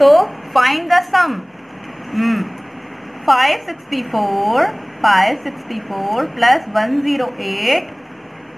So find the sum. Hmm. 564 564 plus 108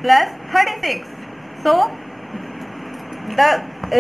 plus 36. So the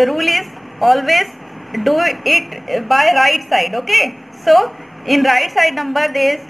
rule is always do it by right side. Okay. So in right side number there is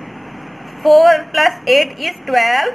4 plus 8 is 12.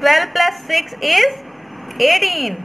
12 plus 6 is 18.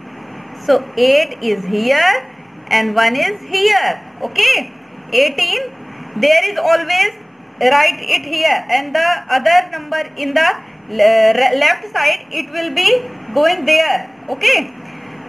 So 8 is here and 1 is here. Okay. 18 there is always write it here. And the other number in the uh, left side it will be going there. Okay?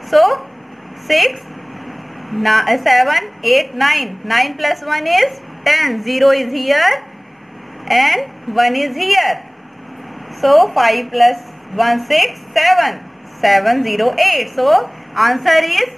So 6 uh, 7 8 9 9 plus 1 is 10 0 is here and 1 is here. So 5 plus 1 6 7 7 0 8 so answer is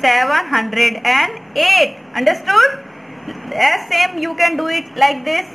708 understood as same you can do it like this.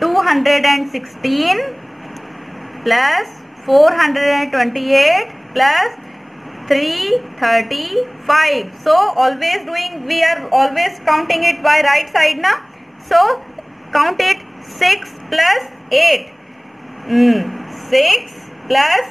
216 plus 428 plus 335 so always doing we are always counting it by right side now so count it 6 plus 8 mm, 6 plus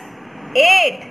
8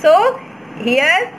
so here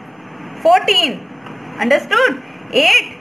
14 understood? 8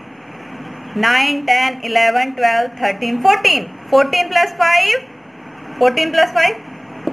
9 10 11 12 13 14 14 plus 5 14 plus 5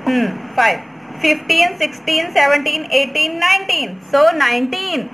hmm 5 15 16 17 18 19 so 19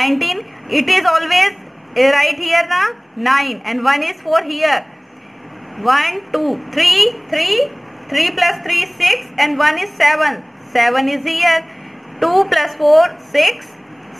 19 it is always right here now 9 and 1 is 4 here. 1 2 3 3 3 plus 3 6 and 1 is 7 7 is here. 2 plus 4 6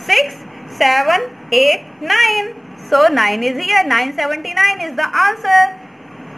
6 7 8 9 so 9 is here 979 is the answer.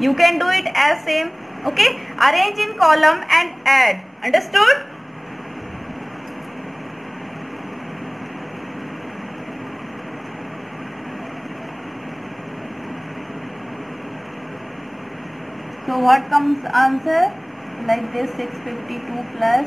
You can do it as same okay? Arrange in column and add. Understood? So what comes answer? Like this 652 plus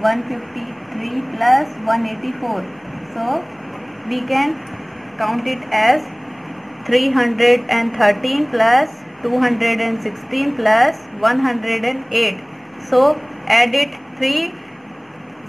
153 plus 184 so we can count it as 313 plus 216 plus 108 so add it 3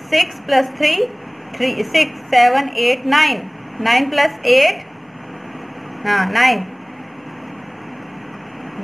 6 plus 3 3 6 7 8 9 9 plus 8 uh, 9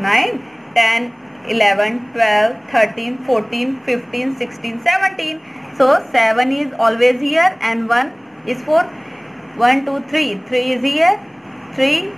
9 10 11 12 13 14 15 16 17 so 7 is always here and 1 is 4 1 2 3 3 is here. 3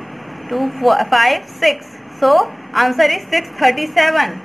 2 4 5 6 so answer is 637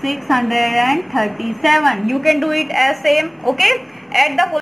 637 you can do it as same okay? Add the